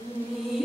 Me.